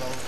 alone.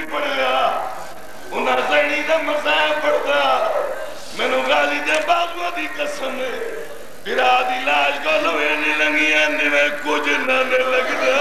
صحیح نہیں پڑھیا۔ انہاں زینی دا مسائب پڑھتا۔ میں نو غالی دے بازو دی قسم ہے۔ برا دی لاش کو لوے نہیں لنگی اندی میں کچھ نہ نے لگدا۔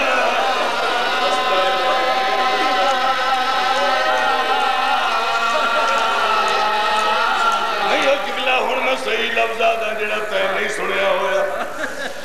نہیں ہو قبلہ ہن میں صحیح لفظ آدھا جڑا تے نہیں سنیا ہویا۔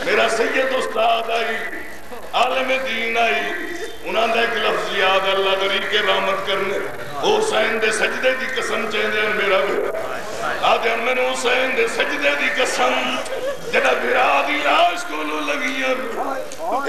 میرا سید استاد آئی، عالم دین آئی۔ انہاں دا ایک لفظ یاد اللہ دری کے رحمت کرنے حسین دے سجدے دی قسم چاہندے ہیں میرا بیٹا آدھے ہم نے حسین دے سجدے دی قسم جڑا میرا دی لاش کو لو لگی ہیں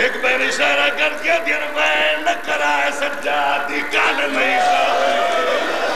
ایک بین اشارہ کر کے دیر میں نہ کرائے سجاد دی کال نہیں خواہی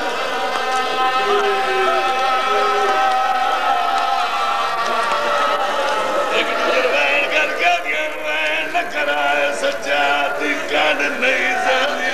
ایک دیر وین کر کے دیر وین نہ کرائے سجاد دی کال نہیں خواہی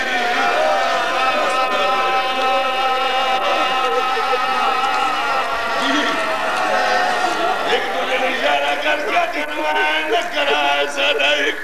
ایک دوجے اشارہ کر کے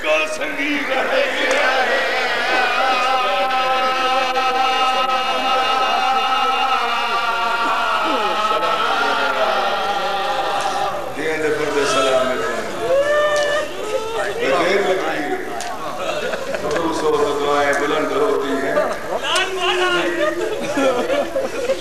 کو سنگی رہے گیا ہے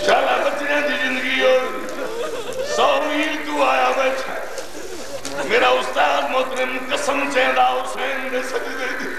چالا بچنے دی زندگی اور سو میل تو آیا بیٹھا میرا استاد محترم قسم چہندا حسین دے سجدے دی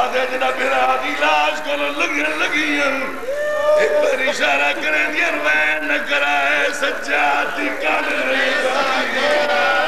آدھے جدا میرا آدھی لاش کو لگی لگی ایک بار اشارہ کرے دیا میں نہ کرائے سجاد دی کال نہیں منزل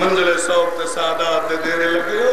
منزل صاحب تے سادات دے دیرے لگے ہو۔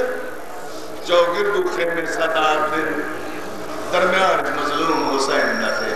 دکھے میں سادات دے۔ درمیان مظلوم حسین نہ تھے۔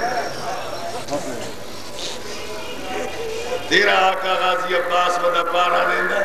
تیرا آقا غازی عباس ودا پارا دیندہ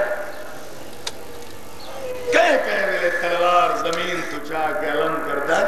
کہہ کہہ ویلے تلوار زمین تو چاہ کے علم کردہ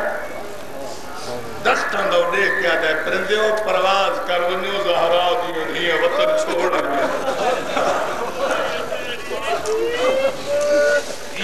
دستان دو دیکھ کیا دے پرندیوں پرواز کرونیوں زہرا دیوں نہیں وطن چھوڑ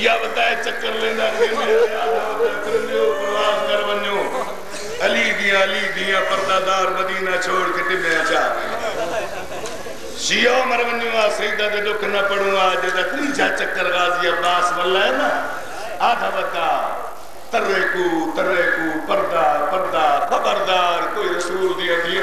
یا بتائے چکر لینا کہ میں پرندیوں پرواز کرونیوں علی دیاں علی دیاں پردادار مدینہ چھوڑ کے ٹبنے چاہ شیعہ عمر مرونیوں آ سیدہ دے دکھ نہ پڑھوں آج دے تریجا چکر غازی عباس واللہ ہے نا۔ آدھا بتا، ترے کو ترے کو، پردہ پردہ، خبردار، کوئی رسول دیا دیا۔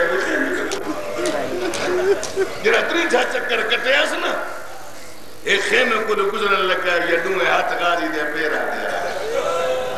جرا تریجا چکر کٹے اس نا۔ ایک خیمے کو دو گزرن لگا یہ دوں ہاتھ غازی دے پیرا دیا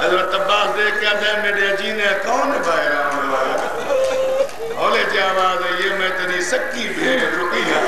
حضرت عباس دیکھ کیا دے، میرے جینے کون ہے باہر آنے اولے جی آواز ہے، یہ میں تیری سکی بھیڑ رکی ہے۔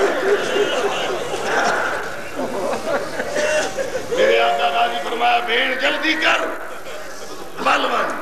میرے آقا غازی فرمایا، بھیڑ جلدی کر۔ بلون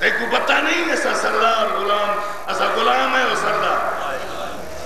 دیکھو، پتہ نہیں ایسا سردار غلام، ایسا غلام ہے وہ سردار۔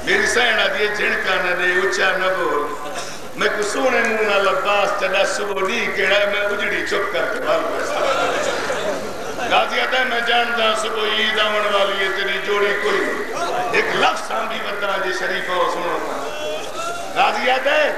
میری سینہ دیئے جھنکا نہ دے اچھا نہ بول۔ میں کو سونے مونا لباس چلا صبح نہیں کیڑا ہے، میں اجڑی چک کر کے بھال پیسا غازی آتا ہے، میں جانتا صبح عید آمن والی ہے، تیری جوڑی کوئی ایک لفظ ہم بھی بدنا جی شریفہ ہو، سنو۔ غازی آتا ہے،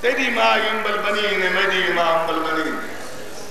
تیری ماں امبل بنی نے، میری ماں امبل بنی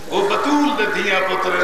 وہ بطول دے دیا پتر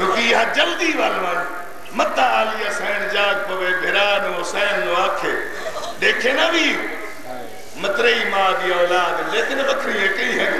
رکیہ جلدی والوان متا آلی حسین جاگ پوے بھران حسین نو آکھے۔ دیکھے نا بھی؟ مترئی ماں دی اولاد، لیکن بکری ہے۔ کئی ہے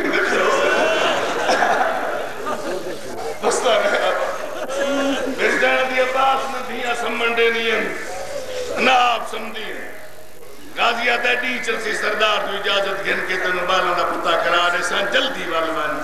بستا رہا میری جانا دی عباس نے دیا سمنڈے نہیں نا آپ سمدھی ہیں غازی آتا ٹیچر سی سردار تو اجازت گھن کے تنو بالا دا پتا کرا رہے سان جلدی والوان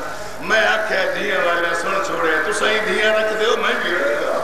میں آکھیا دھیا والا سن چھوڑے۔ تو صحیح دھیا رکھ دے ہو میں بھی رکھ دا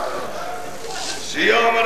شیعہ عمر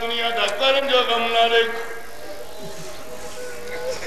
دنیا دا کرم جو غم نہ رکھ۔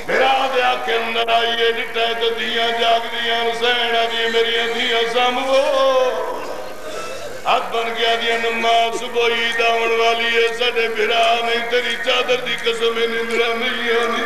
میرا دے آکھے اندر آئیے نٹا تو دھیا جاگ دیا حسین آجی میری دھیا سامو۔ ہاتھ بن گیا دیا نماز صبح عید آن والی ہے سڑے بھرا نہیں تیری چادر دی قسم نندرہ ملی آنی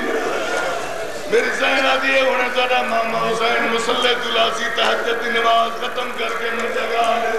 میری زہن آدھی ہے انہیں زیادہ ماما حسین مسلح دلاسی تحجت نماز ختم کر کے میں جگہ آنے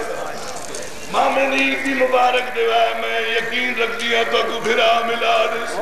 مامے نے عیدی مبارک دیوائے میں یقین رکھ دیا ہاں تو کو بھرا ملا دس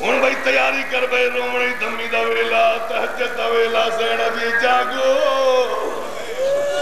ان بھائی تیاری کر بھائی رومنی دمی دا ویلا تحجت دا ویلا زہن آدھی جاگو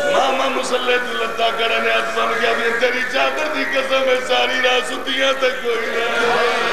ماما مسلح دلتا کرنے اتمن کیا بھی تیری چادر دی قسم ہے ساری رات ستیاں تک کوئی نہیں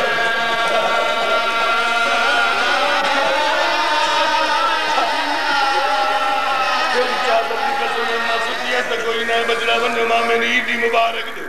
کوئی نہ بجڑا ونجو ماں میں نیدی مبارک دے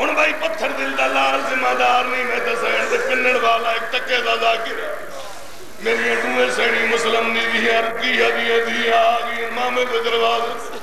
ہن بھائی پتھر دل دا لال ذمہ دار نہیں میں تے سین دے پنن والا ایک تکے دا ذاکر ہے میری ڈوے سینی مسلم دی دی رکی ہدی دی آ گئی ماں میں دروازے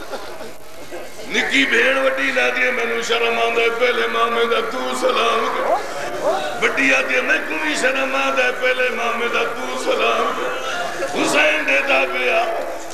نکی بھیڑ وڈی لا دی مینوں شرم آندا پہلے ماں میں دا تو سلام کر وڈی آ دی میں کوئی شرم آندا پہلے ماں میں دا تو سلام کر حسین دے دا پیا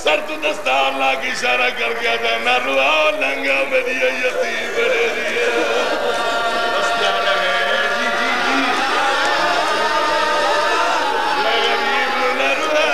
سر تو دستار لا کی اشارہ کر گیا تھا نہ روا لنگا میری یتیم بڑے دیا دستار ہے جی جی جی میں غریب نہ روا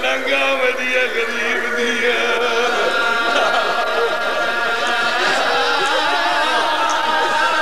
لنگا میری غریب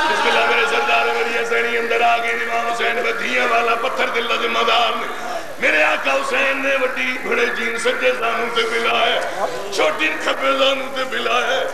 بسم اللہ میرے سردار میری حسینی اندر آگے امام حسین، بدھیاں والا پتھر دل ذمہ دار نے۔ آقا حسین نے وڈی بڑے جین سجے زانوں تے ملا ہے، چھوٹی کھپے زانوں تے ملا ہے۔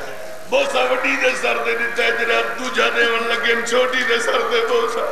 بوسا وڈی دے سر دے دیتا ہے جرا دوجہ دے ون لگے، چھوٹی دے سر دے بوسا۔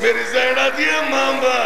میری زینہ دیئے ماما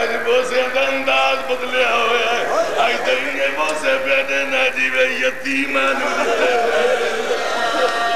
آج بوسے دا انداز بدلیا ہویا ہے۔ آج درینے بوسے پیدے ناجیوے یتیمان ہوتے بسم اللہ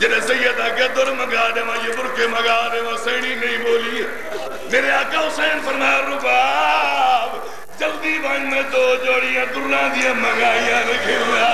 جنہیں سیدہ کے در مگا دے ماں یہ برکے مگا دے ماں سینی نہیں بولی۔ میرے آقا حسین فرمایا، رباب، جلدی بان میں دو جوڑیاں درنا دیا مگائیاں رکھے ہوا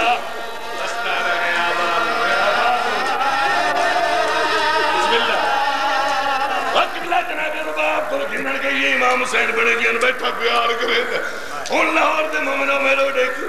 امام حسین بڑے جیان بیٹھا پیار کرے۔ تھے لاہور دے مومنوں میں رو دیکھ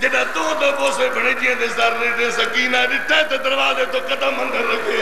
جدا دو دو بوسے بڑے جیے دے سر نے دے سکینہ ڈٹھے تے دروازے تو قدم اندر رکھے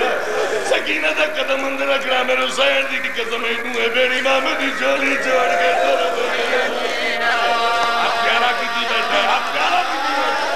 سکینہ دے قدم اندر رکھنا میرے حسین جی دی کی قسم اینو ہے بیڑی ماں دی چولی چھوڑ کے تر آپ پیارا کی دی بیٹھا آپ پیارا کی دی بیٹھا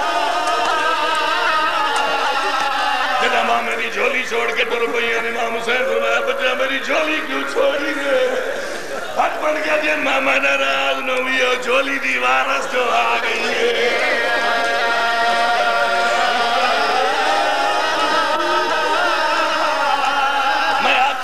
جدا ماں میری جھولی چھوڑ کے تر پئی امام حسین فرمایا، بچہ میری جھولی کیوں چھوڑی گئے حق بن گیا جی ماما ناراض نہ ہوئی ہو جھولی دی وارس جو آ گئی ہے۔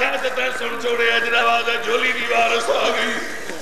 میں آکھیں سے تے سن چھوڑے اجرا والا جھولی دی وارس آ گئی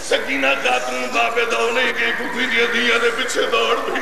سکینہ خاتون بابے دوڑنے گئی پھوپھی دی دیا دے پیچھے دوڑ بھی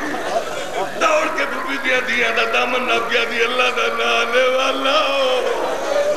دوڑ کے بھوپی دیا دیا دا دامن نب گیا دی اللہ دا نانے والا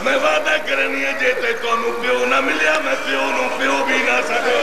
میں وعدہ کرنی ہے جیتے تو انو پیو نہ ملیا میں پیو نو پیو بھی نہ سکے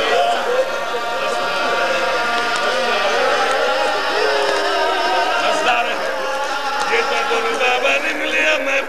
جیتے تو انو بابا نہیں ملیا میں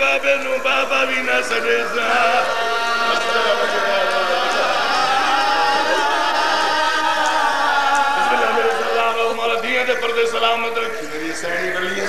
رکھی میری سینی گلی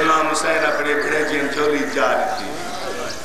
امام حسین اپنے بھڑے جین جولی جا رکھی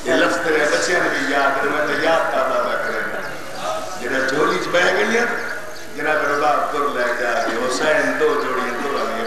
یہ لفظ تیرے بچے نے بھی یاد ہے، میں تو یاد کا بابا کرنا جنہ جولی چ بہ گئی ہے، جناب رباب پر لے کے آگے حسین دو جوڑی دو لگی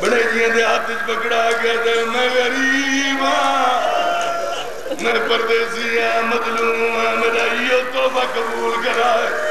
بڑے جین دے ہاتھ چ پکڑا گیا تے میں غریب ہاں۔ میں پردیسی ہاں مظلوم ہاں میرا یہ توبہ قبول کرا۔ ہے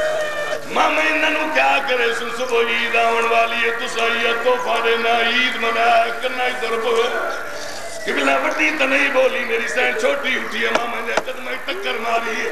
ماما انہوں کیا کرے سن صبح عید آن والی ہے، تو سائیہ تو فارے نہ عید منا کرنا ہی ضرب طرف قبلہ وٹی تو نہیں بولی، میری سین چھوٹی اٹھی ہے، ماما نے قدم ٹکر ماری ہے۔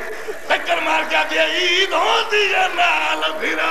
ٹکر مار کیا دیا عید ہوتی ہے، نال پھرا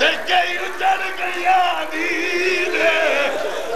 دیکھے ہی اچھر گیا دید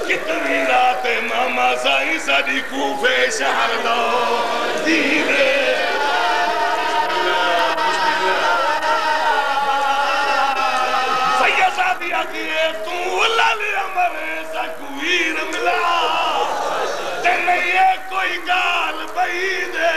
کتنی رات ماما سائی ساری کوفے شہر دو دیدے دیا کیے تو لالی عمر سکویر ملا تینے یہ کوئی گال بئی دے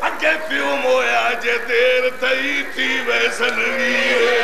اگے پیو مویا جے دیر تئی تھی ویسن گیرے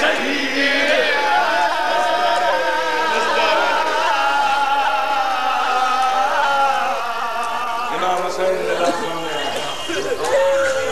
شہیر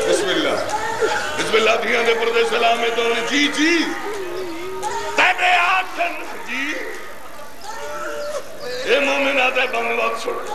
بسم اللہ بسم اللہ دیا دے پردے سلامت اور جی جی تیرے اے مومن آتے بہن وقت سن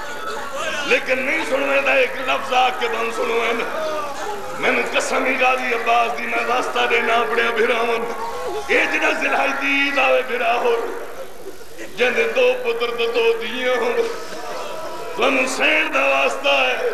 لیکن نہیں سنوے دا ایک لفظ آگ کے بہن سنوے دا میں نے قسمی گالی عباس دی، میں واسطہ دینا پڑے بھراون اے جنہ زلحائی دی داوے بھرا ہو۔ جن دو پتر تو دو دیئے ہوں۔ تو سین دا واسطہ ہے۔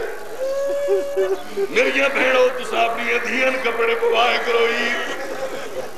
میری بھیڑو تو ساپنی دھین کپڑے پوائے کرو۔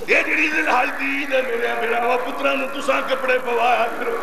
یہ جڑی دل حال دین ہے میرے بھیڑاوا پترانو تو سا کپڑے پوایا کرو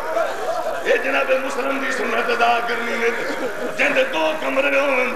یہ جناب مسلم دی سنت ادا کرنی ہے جند دو کمرے ہوں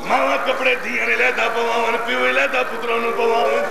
ماما کپڑے دھیانے لیتا پواون پیوے لیتا پترانو پواون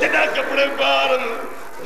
جدا کپڑے پارن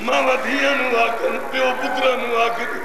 ماما دھیانو آکن پیو پترانو آکن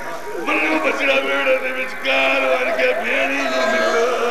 منو بچڑا بیڑے دے بچکار وان کے بھیڑی جو ملو میاں بھی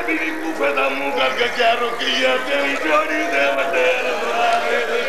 کوفے دا منہ کر کے کیا رکی ہے تیری جوڑی دے بڑے روانے دے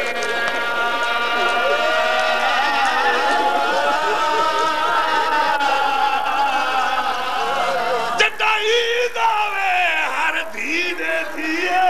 جٹائی داوے ہر دھینے دیئے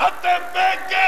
اتے پیکے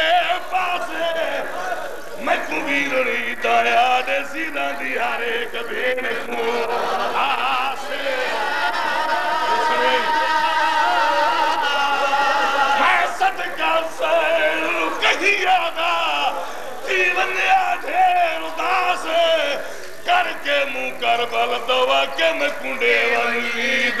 بل دوا کے میں کنڈے ونید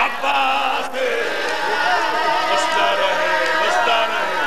عباس بستا رہے بستا رہے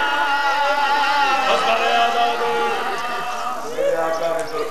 بستا رہے آزاد میرے آقا نے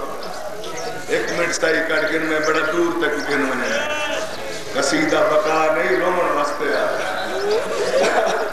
ایک منٹ سائی کر گن میں بڑا دور تک گن ہونے قصیدہ بقا نہیں رومن وستے آ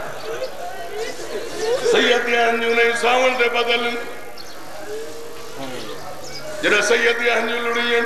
سیدی انجو نے ساون دے بدل جنہ سیدی انجو لڑی ہیں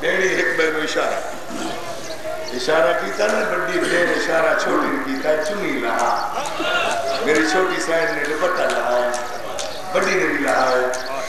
ڈیڑی ایک بے اشارہ اشارہ کیتا نا بڑی دیر اشارہ چھوٹی کیتا چنی لہا میری چھوٹی سائن نے لپٹا لہا بڑی نے بھی لہا ہے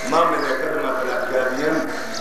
ماں میں نے قدمہ پر لگا دیا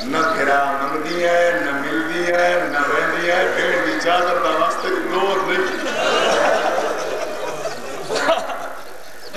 نہ پھرا من دیا ہے نہ مل دیا ہے نہ رہ دیا ہے بھیڑ دی چادر دا واسطے دور نہیں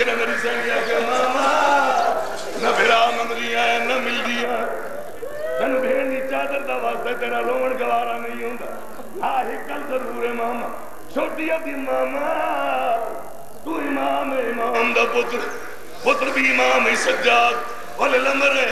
جنہ میری سائن کیا کہ ماما، نہ پھرا من دیا ہے نہ مل دیا ہے تن بھیڑ دی چادر دا واسطے تیرا لون گوارا نہیں ہوندا۔ آہ کل ضرور ہے ماما۔ چھوٹی دی ماما۔ تو امام امام دا پتر۔ پتر بھی امام ہی سجاد۔ والے لمر ہے۔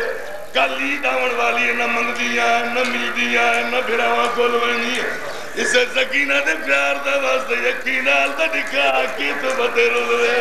کالی داون والی ہے، نہ منگدیاں نہ ملدیاں نہ بھراواں کول ونیاں اسے سکینہ دے پیار دا واسطے یقینال دا نکاح کی تو بدے رولے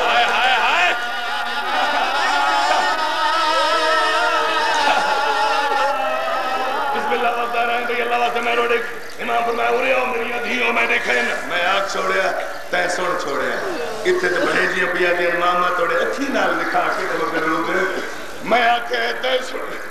ہائے ہائے ہائے۔ بسم اللہ واسطہ رہن دے اللہ واسطے میں روڑے امام فرمایا، اورے ہو میری ادھی دھیوں میں دیکھا ہے میں آگ چھوڑیا تے سن چھوڑیا۔ اتھے تے بڑے جی پیا دے امام توڑے اچھی نال لکھا کے تو بدے رولے میں آکے تے سن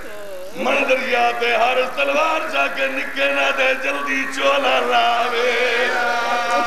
مندر یا تے ہر تلوار جا کے نکے نہ دے، جلدی چولا لاوے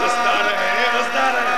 بستا رہے بستا رہے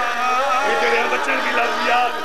یہ تیرے بچن کی لفظ یاد۔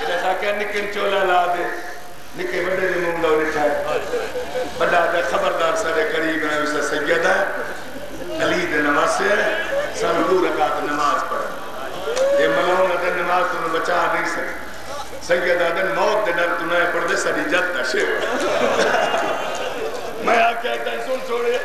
یہ ایسا کہ نکن چولا لا دے، نکے بڑے دے مونگا اٹھا ہے۔ بڑا دے خبردار سارے قریب ہیں، اسے سیدہ علی دے نماز سے سن دو رکعت نماز پڑھ یہ ملون دے نماز تمہیں بچا نہیں سکتے سید آدن موت دے ڈر تنہیں پڑھ دے ساری جد دا شیو میں آپ کہتا ہے سن چھوڑے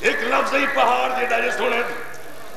ایک لفظ ہی پہاڑ جے ڈا جے سنے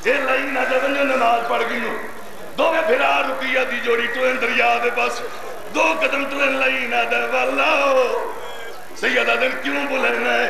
جے لئی نہ جے ونجو نماز پڑھ گئی نو۔ دو میں پھر آ رکیا دی جوڑی تو ان دریا دے پاس دو قدم تو ان لئی نہ دے والا سید آدن کیوں بولنا ہے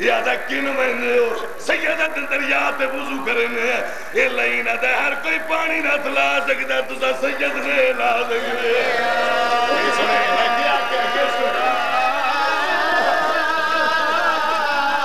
یادا کن میں ہو سیدہ دن دریا تے وضو کرنے ہیں یہ لائنہ دے ہر کوئی پانی نہ تلا سکتا تو تا سید نے لا سکتے یہ سنے ہے کیا کیا کیا سنے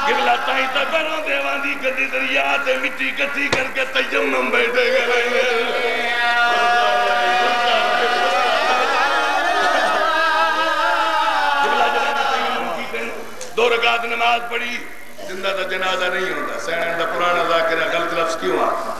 قبلہ تائیں تا کروں دیوان دی کدی دریا تے مٹی کٹی کر کے تیمم بیٹھے گئے دو رکعت نماز پڑھی، زندہ دا جنازہ نہیں ہوتا سینن دا پرانا ذاکرہ غلط لفظ کیوں آتا؟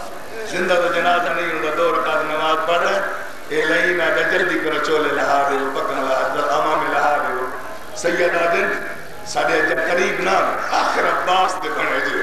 زندہ دا جنازہ نہیں ہوتا دو رکعت نماز پڑھ رہے اے لئی نہ دا جلدی کرو چولے لہا دے ہو پکن لہا دے امام لہا دے ہو سیدہ دن سارے جب قریب نہ آخر عباس دے بنے جو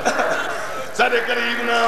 سارے قریب نہ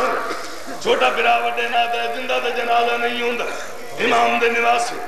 چھوٹا برا وڈے نہ دے، زندہ دا جنازہ نہیں ہوتا امام دے نواسی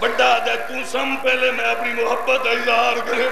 بڑا دے، تو سم پہلے میں اپنی محبت اظہار کرے۔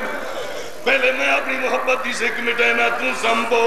پہلے میں اپنی محبت دی سکھ مٹے نہ تو سم پو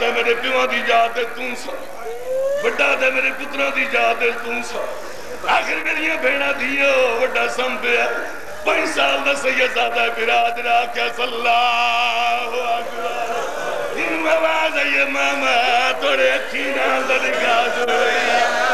دے میرے پیوہ دی جاتے تو سم بڑا دے میرے پترہ دی جاتے تو سم آخر میری بھیڑا دیو بڑا سم ہے۔ پانچ سال دا سید زادہ براد راکیا صلی اللہ اکبر ان مواز ہے، ماما توڑے اچھی نال دا نکاح جو۔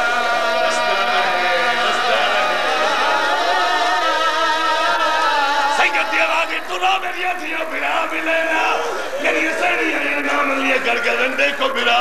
تُرا میری اتھیوں بھرا ملینا میری سڑی ہے نام لیے کر کے رندے کو بھرا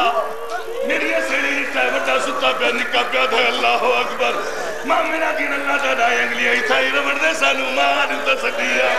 میری سڑی ہے بڑا ستا پہ نکا پہ دھے اللہ اکبر۔ ماں میرا دین اللہ تا دائیں انگلی ہے تھائی۔ رمڑ دے سانو ماں دوتا سٹی ہے۔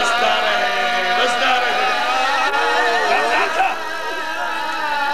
رستہ رہے رستہ رہے۔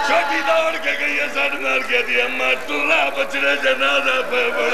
چھوٹی دوڑ کے گئی ہے سڑ مار کے دی۔ اممہ تُرا بچنے جنازہ پہ بڑھ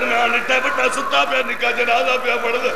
رہی دنیا سے درمیان اٹھا بٹا ستا پہ نکا جنازہ پہ پڑھ دے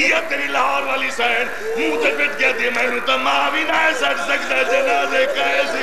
یہ تیری لاہور والی سائن منہ تے پٹ گیا دی میں تو ماں بھی نہ سٹ سکتا جنازے کا ایسی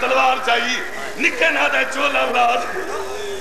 تلوار چاہیے، نکے نہ دے چولا اولاد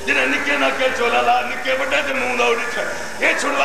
جنہیں نکے نہ کے چولا لا نکے بڑے دے مون دا اڑی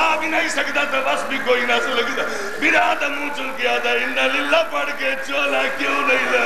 تھا بھی نہیں سکتا، تو بس بھی کوئی نہ سے لگتا میرا دا مون چل گیا دا انہا للہ پڑھ کے چولا کیوں نہیں لے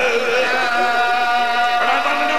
بڑا بند نہ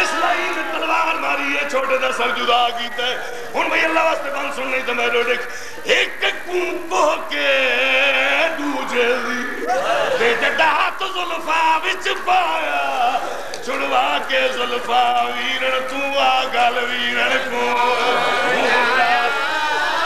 اس لائی میں تلوار ماری ہے، چھوٹے دا سر جدا کیتا ہے۔ ان بھئی اللہ واسطے بند سن، نہیں تو میں رو دیکھ۔ ایک کون کو کے دوجے دی۔ دے جڑا تو ظلفا وچ پایا۔ چھڑوا کے ظلفا ویرن تو آگل ویرن کو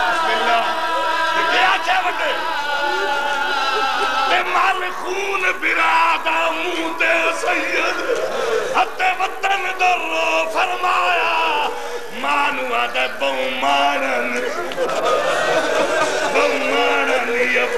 بسم اللہ کیا کیا بٹے تے مال خون برادا منہ دے سید ہتے وطن در فرمایا مانو آدھے بومانن بومانن یہ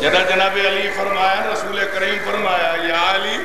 جنا جناب علی فرمایا، رسول کریم فرمایا، یا علی،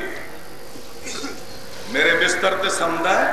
میرے بستر تے سمدہ ہے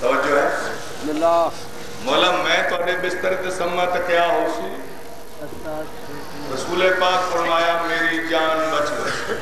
توجہ ہے۔ مولا، میں تو اپنے بستر تے سمدہ تے کیا ہو سی؟ رسول پاک فرمایا، میری جان بچ گئی۔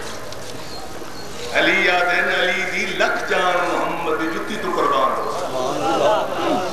علی یادین علی دی لکھ جان محمد جتی تو قربان ہو۔ توجہ ہے سلام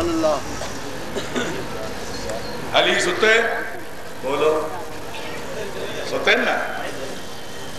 سبحان اللہ۔ علی، ستے؟ بولو۔ ستے نا؟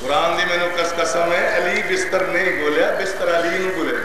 قرآن دی میں نے کس قسم ہے؟ علی بستر نہیں گولیا بستر علی نو گولے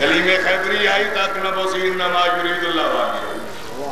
گلی میں خیبری آئی تاک نبوسی انما یرید اللہ والی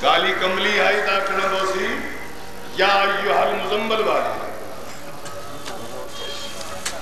کالی کملی آئی تاک نبوسی یا ایوہ المزمبل والی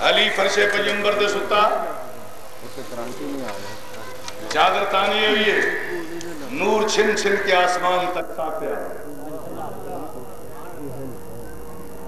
علی فرش پیمبر دے ستا۔ چادر تانی ہوئی ہے نور چھن چھن کے آسمان تک ساتے ہیں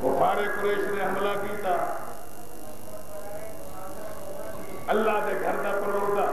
کفار قریش نے حملہ کیتا۔ اللہ دے گھر دا پروڑ دا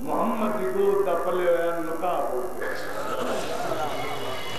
محمد دی گود دا پلے ہویا نقاب ہو گیا۔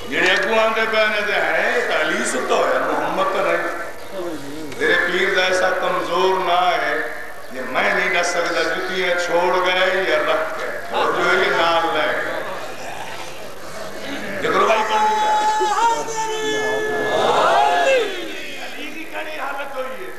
جڑے اگوان دے پہنے دے ہے ایک علی ستا ہویا، محمد کا رہی تیرے پیر دا ایسا کمزور نہ ہے۔ یہ میں نہیں ڈس سکتا جتیاں چھوڑ گئے یا رکھ گئے۔ اور جو ہے یہ نال لے گئے۔ دیکھو بھائی پڑھ علی ہے۔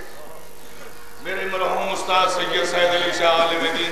میرے مرحوم استاد سید سید علی شاہ عالم دین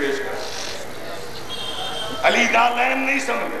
پیش کر علی دالین نہیں سمجھے۔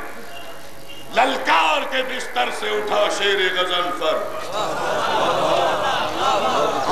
للکار کے بستر سے اٹھا شیر غزن فر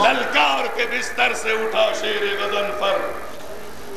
للکار کے بستر سے اٹھا شیر غزن فر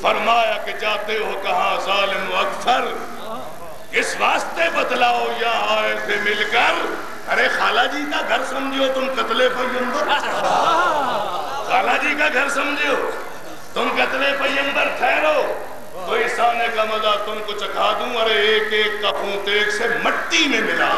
فرمایا کہ جاتے ہو کہاں ظالم و اکثر؟ اس واسطے بتلاؤ یا آئے تھے مل کر۔ ارے خالہ جی کا گھر سمجھو تم قتل پیمبر خالہ جی کا گھر سمجھو تم قتل پیمبر ٹھہرو۔ تو اس آنے کا مزہ تم کو چکھا دوں۔ ارے ایک ایک کا خونت ایک سے مٹی میں ملا۔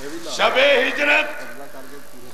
شب ہجرت،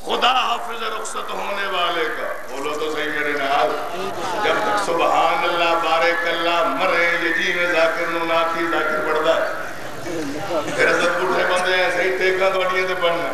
خدا حافظ رخصت ہونے والے کا۔ بولو تو صحیح میرے نال، جب تک سبحان اللہ، بارک اللہ، مرے، یہ جی میں ذاکر نو ناکی ذاکر پڑھتا ہے۔ پھر حضرت بوٹھے بندے ہیں، صحیح ٹیکا دوڑیے تے پڑھنا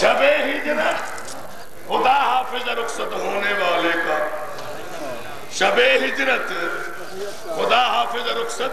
شب ہجرت، خدا حافظ رخصت ہونے والے کا۔ شب ہجرت، خدا حافظ رخصت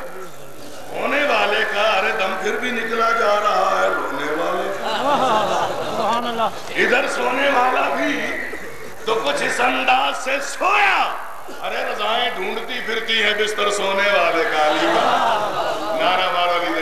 ہونے والے کا ارے دم پھر بھی نکلا جا رہا ہے رونے والے کا۔ ادھر سونے والا بھی تو کچھ اس انداز سے سویا۔ ارے رضائیں ڈھونڈتی پھرتی ہے بستر سونے والے کا علی کا نعرہ علی کے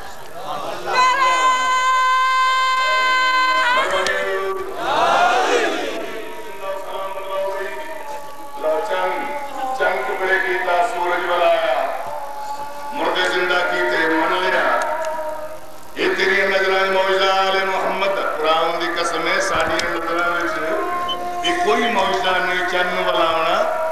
کوئی موجزہ نہیں چند بلاونا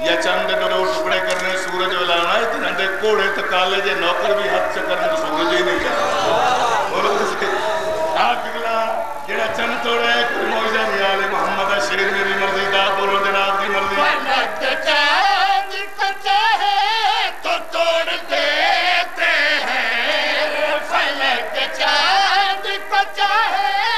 یا چند ڈرو ٹکڑے کرنے سورج بلاونا اتنا دے کوڑے تکالے جے نوکر بھی حد سے کرنے تو سورج ہی نہیں جانا بولو کسی آکھلا جڑا چند توڑے کوئی موجزہ نہیں آلے محمد شیر میری مرضی دا بولو دے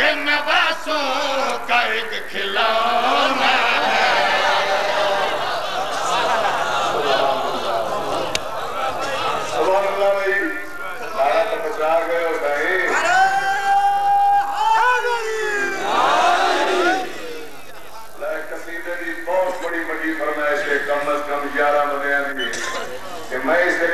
کے نواسوں کا ایک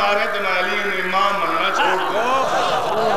مارے تو میں علی انہیں امام مننا چھوڑ دو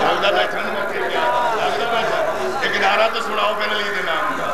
جاگدہ بیٹھا نہیں مکے کیا؟ جاگدہ بیٹھا۔ ایک نعرہ تو سناؤ پہنے علی دے نام کا۔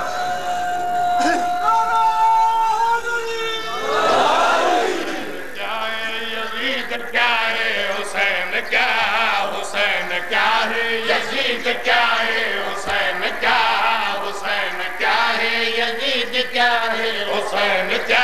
کیا ہے یزید؟ کیا ہے حسین؟ کیا حسین؟ کیا ہے یزید؟ کیا ہے حسین؟ کیا حسین؟ کیا ہے یزید؟ کیا ہے حسین؟ کیا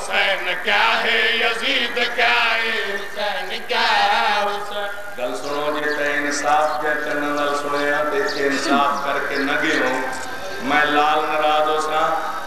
حسین، کیا ہے یزید، کیا ہے حسین، کیا ہے حسین؟ گل سنو جی تے انصاف جے کرنے نال سنیا تے تے انصاف کر کے نہ گئے میں لال ناراض ہو سا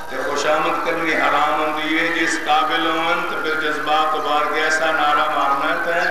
تے خوشامد کرنی حرام ہوندی ہے، جس قابل ہوں تے پھر جذبات ابار کے ایسا نعرہ مارنا ہے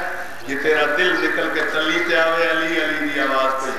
یہ تیرا دل نکل کے تلی تے آوے، علی علی دی آواز پہ۔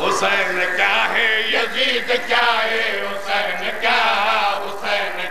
حسین، کیا ہے یزید، کیا ہے حسین، کیا حسین؟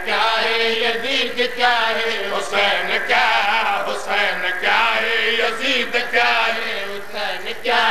کیا ہے یزید کیا ہے حسین کیا حسین کیا ہے یزید کیا ہے حسین کیا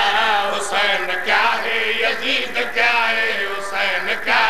حسین کیا ہے یزید کیا ہے حسین کیا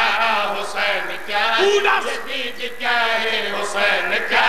حسین کیا یزید کیا ہے حسین کیا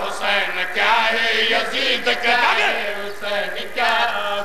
حسین کیا ہے یزید کیا ہے حسین کیا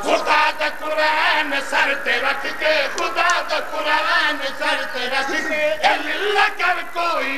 خدا دا قرآن سر تے رکھ کے خدا دا قرآن سر تے رکھ کے اللہ کر کوئی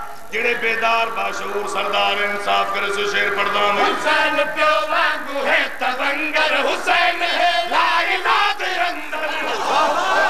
جڑے بیدار، باشعور، سردار، انصاف کرے سو شیر پڑھدا میں۔ حسین پیو وانگو ہے، تونگر حسین ہے، لا الہ حسین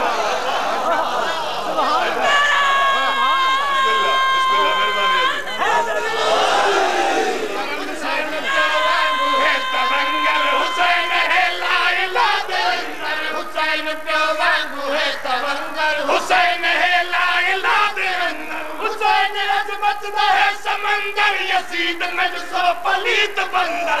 بندر یسید نج سو پلیت بندر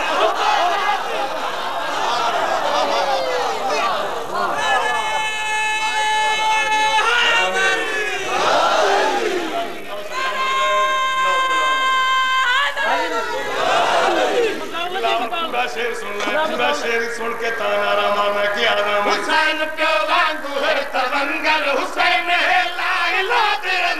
حسین پیو بانگو ہے تبنگل حسین ہے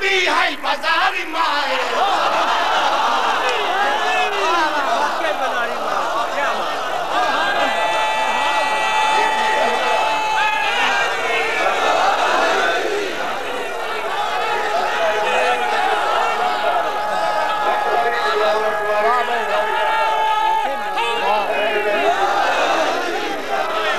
mi hay.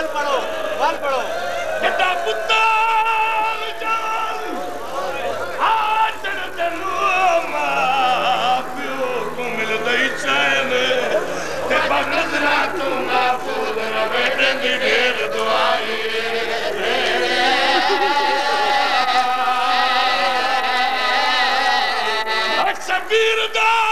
Álvaro.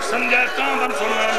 ਸਿੱਖ ਸੰਗਤ ਕਾਂ ਬਨ ਸੁਣਨ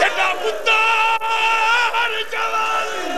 ਜੱਗਾ ਪੁੱਤਰ ਜਵਾਨੀ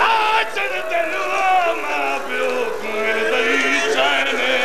ਆ ਚਨ ਤੇ ਰੋ ਮਾ ਪਿਓ ਕੋਈ ਦਈ ਚਾਹਨੇ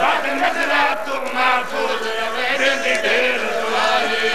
تو ਨਜ਼ਰਾ ਤੂੰ ਮਾ ਫੁੱਲ ਰਵੇ ਦਿੰਦੀ ਦੇਰ ਸੁਆਰੀ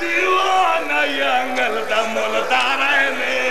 ਦੀ ਵਾ شبیر دا پتر علی اکبر دیوانہ یا انگل دا مولدار ہے نے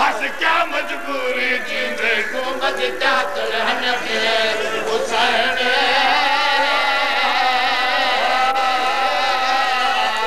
ہس کیا مجبوری جیندے کو مجدات رہن کے حسین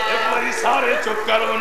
ایک باری سارے چپ کرو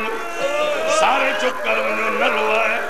سارے چپ کرو نہ روائے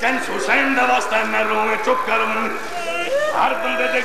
کنس حسین دا واسطہ نہ روئے چپ کرو ہر بندے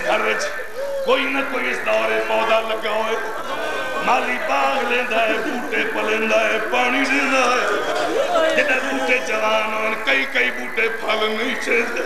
دے گھر وچ کوئی نہ کوئی اس دورے پودا لگا ہوئے مالی باغ لیندہ ہے بوٹے پلیندہ ہے پانی دیندہ ہے جدھر بوٹے جوان ہوئے کئی کئی بوٹے پھل نہیں چھیندے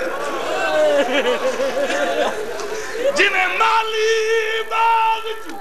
جنہیں مالی باغ چو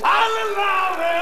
پھل لاوے